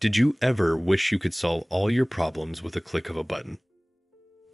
Did you ever wish you could solve all your problems with a click of a button?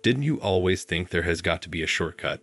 Didn't you always think there has got to be a shortcut?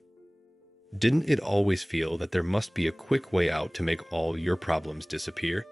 Didn't it always feel that there must be a quick way out to make all your problems disappear?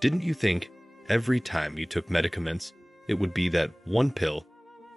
Didn't you think every time you took medicaments, it would be that one pill,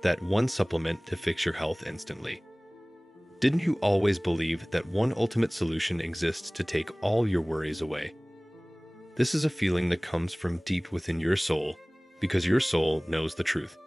that one supplement to fix your health instantly? Didn't you always believe that one ultimate solution exists to take all your worries away? This is a feeling that comes from deep within your soul because your soul knows the truth.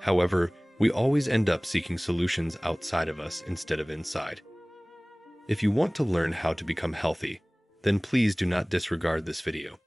However, we always end up seeking solutions outside of us instead of inside. If you want to learn how to become healthy, then please do not disregard this video.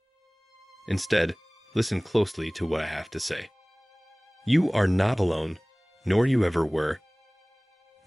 Instead, listen closely to what I have to say. You are not alone, nor you ever were.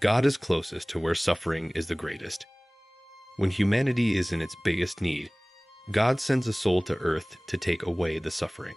God is closest to where suffering is the greatest. When humanity is in its biggest need, God sends a soul to earth to take away the suffering.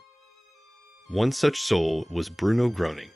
One such soul was Bruno Groening.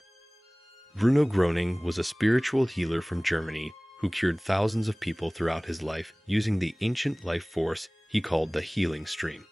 Bruno Groening was a spiritual healer from Germany who cured thousands of people throughout his life using the ancient life force he called the healing stream.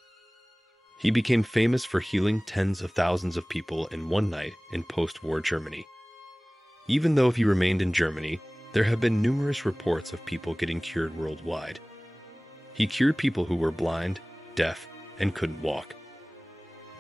He became famous for healing tens of thousands of people in one night in post war Germany. Even though he remained in Germany, there have been numerous reports of people getting cured worldwide. He cured people who were blind, deaf, and couldn't walk.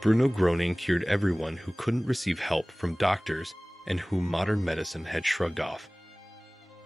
Bruno Groening cured everyone who couldn't receive help from doctors and whom modern medicine had shrugged off.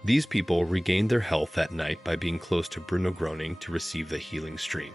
These people regained their health that night by being close to Bruno Groening to receive the healing stream.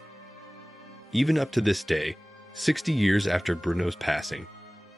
Even up to this day, 60 years after Bruno's passing,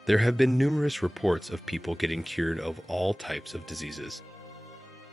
there have been numerous reports of people getting cured of all types of diseases.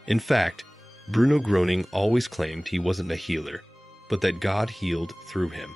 In fact, Bruno Groening always claimed he wasn't a healer, but that God healed through him.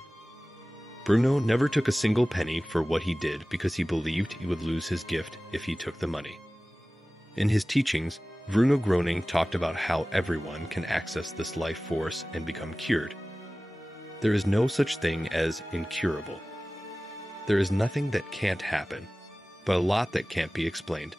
Bruno never took a single penny for what he did because he believed he would lose his gift if he took the money. In his teachings, Bruno Groening talked about how everyone can access this life force and become cured. There is no such thing as incurable. There is nothing that can't happen, but a lot that can't be explained.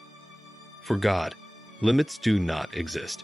For God, limits do not exist.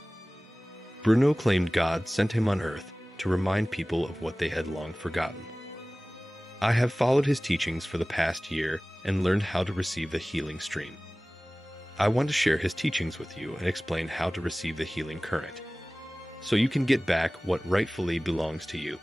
Bruno claimed God sent him on earth to remind people of what they had long forgotten. I have followed his teachings for the past year and learned how to receive the healing stream. I want to share his teachings with you and explain how to receive the healing current, so you can get back what rightfully belongs to you,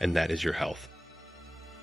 and that is your health.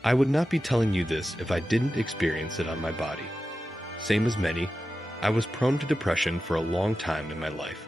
I would not be telling you this if I didn't experience it on my body. Same as many, I was prone to depression for a long time in my life.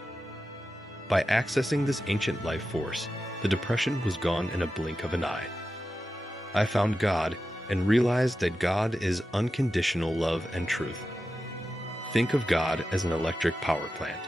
By accessing this ancient life force, the depression was gone in a blink of an eye. I found God and realized that God is unconditional love and truth. Think of God as an electric power plant.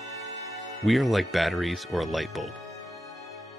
We are like batteries or a light bulb.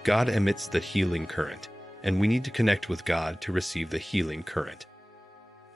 God emits the healing current, and we need to connect with God to receive the healing current.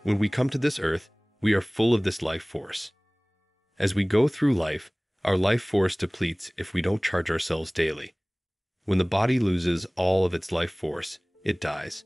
When we come to this earth, we are full of this life force. As we go through life, our life force depletes if we don't charge ourselves daily. When the body loses all of its life force, it dies.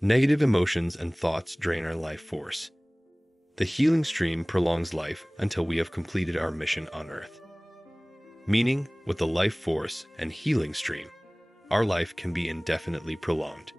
Negative emotions and thoughts drain our life force. The healing stream prolongs life until we have completed our mission on Earth. Meaning, with the life force and healing stream, our life can be indefinitely prolonged.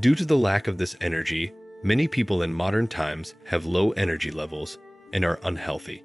Due to the lack of this energy, many people in modern times have low energy levels and are unhealthy.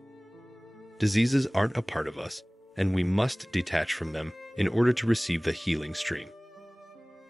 Diseases aren't a part of us, and we must detach from them in order to receive the healing stream.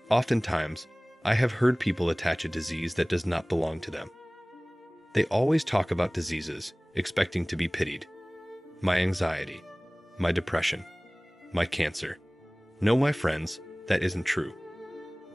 Oftentimes, I have heard people attach a disease that does not belong to them. They always talk about diseases, expecting to be pitied. My anxiety, my depression, my cancer. No, my friends, that isn't true.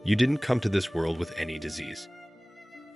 You didn't come to this world with any disease.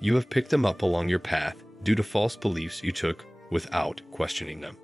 You have picked them up along your path due to false beliefs you took without questioning them.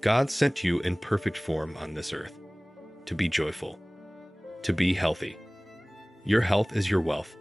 God sent you in perfect form on this earth to be joyful, to be healthy, your health is your wealth.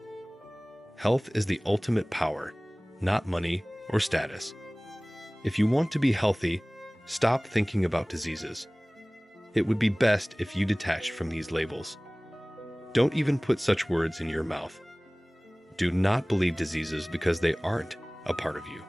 Health is the ultimate power, not money or status. If you want to be healthy, stop thinking about diseases. It would be best if you detached from these labels. Don't even put such words in your mouth. Do not believe diseases because they aren't a part of you.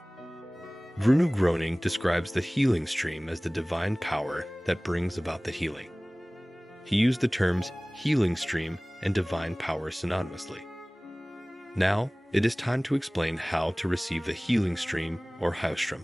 Bruno Groening describes the healing stream as the divine power that brings about the healing. He used the terms healing stream and divine power synonymously. Now, it is time to explain how to receive the healing stream or Heilstrom.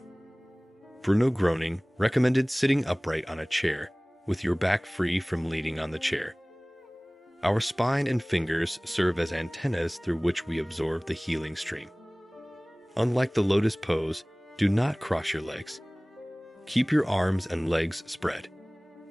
Bruno Groening recommended sitting upright on a chair with your back free from leaning on the chair. Our spine and fingers serve as antennas through which we absorb the healing stream. Unlike the lotus pose, do not cross your legs. Keep your arms and legs spread.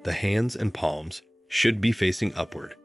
The hands and palms should be facing upward,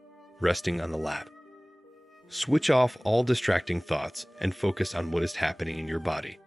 resting on the lap. Switch off all distracting thoughts and focus on what is happening in your body.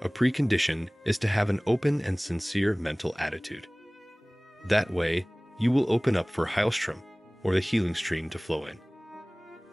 A precondition is to have an open and sincere mental attitude. That way, you will open up for Heilstrom, or the healing stream to flow in.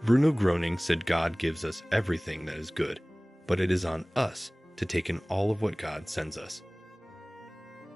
Bruno Groening said God gives us everything that is good, but it is on us to take in all of what God sends us.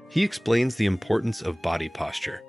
He explains the importance of body posture.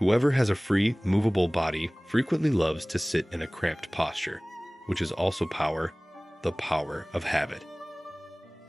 Whoever has a free, movable body frequently loves to sit in a cramped posture, which is also power, the power of habit.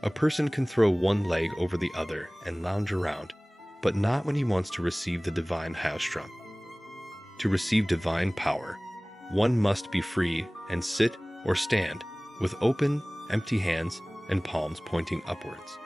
A person can throw one leg over the other and lounge around, but not when he wants to receive the divine Heilstrom. To receive divine power, one must be free and sit or stand with open, empty hands and palms pointing upwards.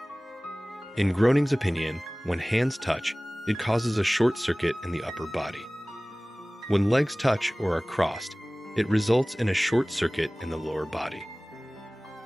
In Groening's opinion, when hands touch, it causes a short circuit in the upper body. When legs touch or are crossed, it results in a short circuit in the lower body.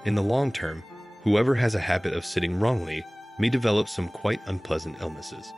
In the long term, whoever has a habit of sitting wrongly may develop some quite unpleasant illnesses.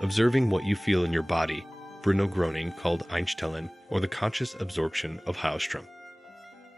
Observing what you feel in your body Bruno Groening called Einstellen or the conscious absorption of Heilstrom.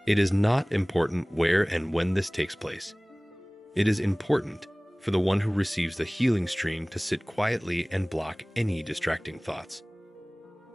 It is not important where and when this takes place. It is important for the one who receives the healing stream to sit quietly and block any distracting thoughts.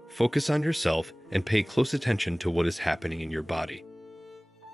Focus on yourself and pay close attention to what is happening in your body.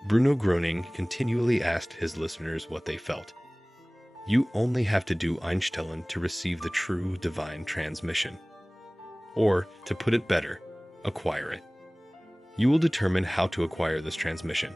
Bruno Groening continually asked his listeners what they felt. You only have to do Einstellen to receive the true divine transmission or, to put it better, acquire it. You will determine how to acquire this transmission.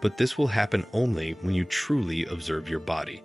But this will happen only when you truly observe your body,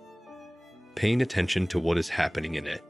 paying attention to what is happening in it,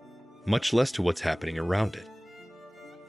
much less to what's happening around it.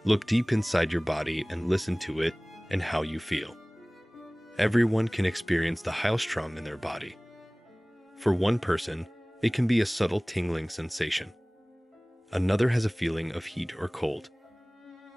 Look deep inside your body and listen to it and how you feel. Everyone can experience the Heilstrom in their body. For one person, it can be a subtle tingling sensation another has a feeling of heat or cold.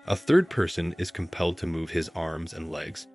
A third person is compelled to move his arms and legs,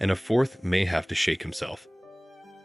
and a fourth may have to shake himself.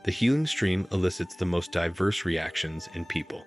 The healing stream elicits the most diverse reactions in people.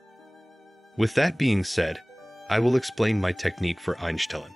With that being said, I will explain my technique for Einstellen.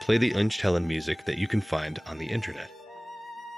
Play the Einstellen music that you can find on the internet.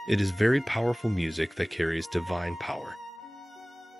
It is very powerful music that carries divine power.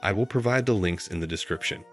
I will provide the links in the description.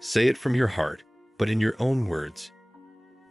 Say it from your heart but in your own words.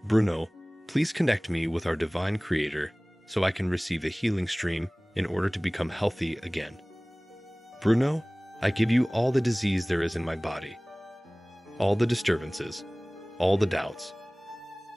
Bruno, please connect me with our divine creator so I can receive a healing stream in order to become healthy again. Bruno, I give you all the disease there is in my body, all the disturbances, all the doubts.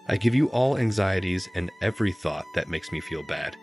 I give you all anxieties and every thought that makes me feel bad.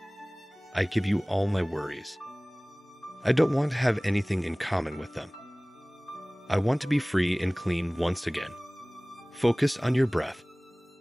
I give you all my worries. I don't want to have anything in common with them. I want to be free and clean once again. Focus on your breath.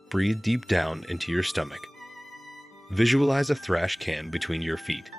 Breathe deep down into your stomach. Visualize a thrash can between your feet.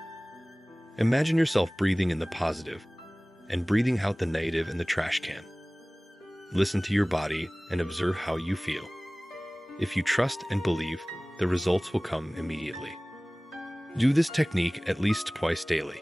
Imagine yourself breathing in the positive and breathing out the negative in the trash can. Listen to your body and observe how you feel. If you trust and believe, the results will come immediately. Do this technique at least twice daily,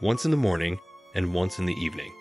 once in the morning and once in the evening.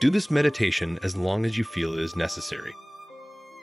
Do this meditation as long as you feel it is necessary.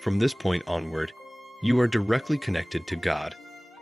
From this point onward, you are directly connected to God,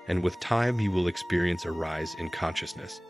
and with time you will experience a rise in consciousness.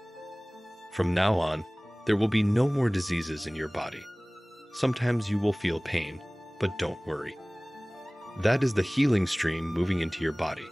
From now on, there will be no more diseases in your body. Sometimes you will feel pain, but don't worry. That is the healing stream moving into your body.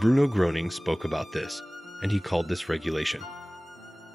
Bruno Groening spoke about this, and he called this regulation.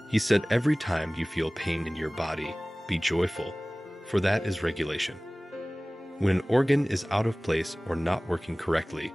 He said every time you feel pain in your body, be joyful, for that is regulation. When an organ is out of place or not working correctly,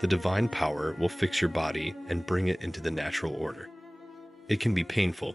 the divine power will fix your body and bring it into the natural order. It can be painful,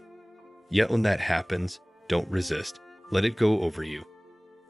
yet when that happens, don't resist, let it go over you,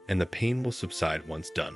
and the pain will subside once done.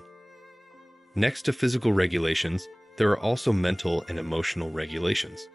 Next to physical regulations, there are also mental and emotional regulations.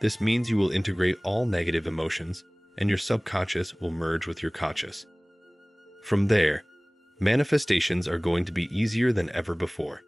This means you will integrate all negative emotions and your subconscious will merge with your conscious. From there, manifestations are going to be easier than ever before.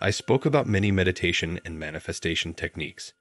I spoke about many meditation and manifestation techniques.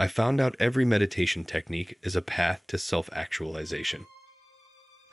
I found out every meditation technique is a path to self actualization.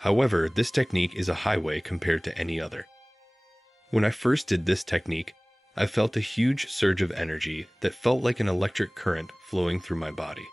However, this technique is a highway compared to any other. When I first did this technique, I felt a huge surge of energy that felt like an electric current flowing through my body.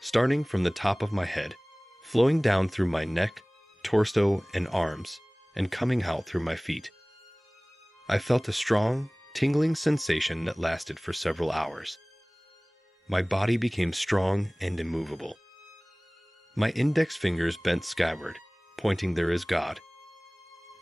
Starting from the top of my head, flowing down through my neck, torso, and arms, and coming out through my feet. I felt a strong, tingling sensation that lasted for several hours. My body became strong and immovable. My index fingers bent skyward, pointing there is God.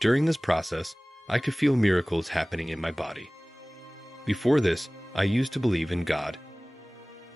During this process, I could feel miracles happening in my body. Before this, I used to believe in God.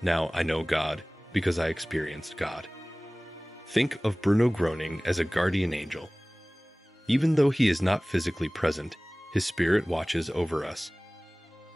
Now I know God because I experienced God. Think of Bruno Groening as a guardian angel. Even though he is not physically present, his spirit watches over us.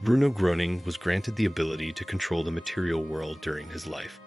Bruno Groening was granted the ability to control the material world during his life.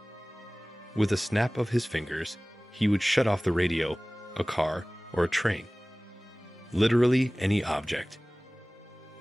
With a snap of his fingers, he would shut off the radio, a car, or a train. Literally any object.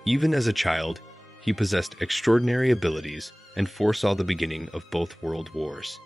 Even as a child, he possessed extraordinary abilities and foresaw the beginning of both world wars.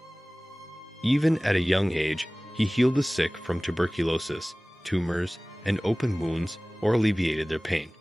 Even at a young age, he healed the sick from tuberculosis, tumors, and open wounds or alleviated their pain.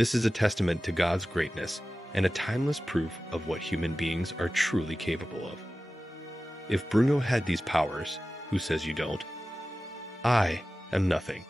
This is a testament to God's greatness and a timeless proof of what human beings are truly capable of. If Bruno had these powers, who says you don't? I am nothing.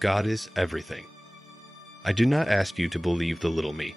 God is everything. I do not ask you to believe the little me.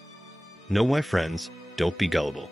No, my friends, don't be gullible.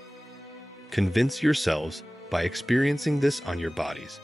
Convince yourselves by experiencing this on your bodies.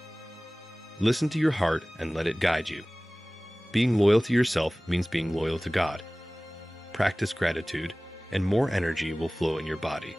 Listen to your heart and let it guide you. Being loyal to yourself means being loyal to God. Practice gratitude, and more energy will flow in your body.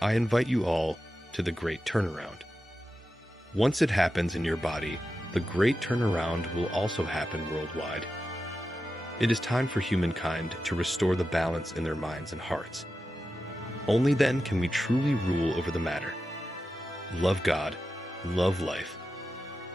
I invite you all to the great turnaround. Once it happens in your body, the great turnaround will also happen worldwide. It is time for humankind to restore the balance in their minds and hearts. Only then can we truly rule over the matter. Love God, love life.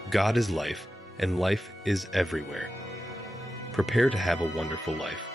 God is life, and life is everywhere. Prepare to have a wonderful life.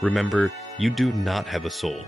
Remember, you do not have a soul.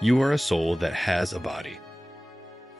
You are a soul that has a body.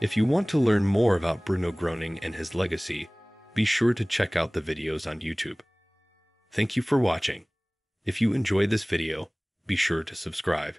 If you want to learn more about Bruno Groening and his legacy, be sure to check out the videos on YouTube. Thank you for watching. If you enjoyed this video, be sure to subscribe.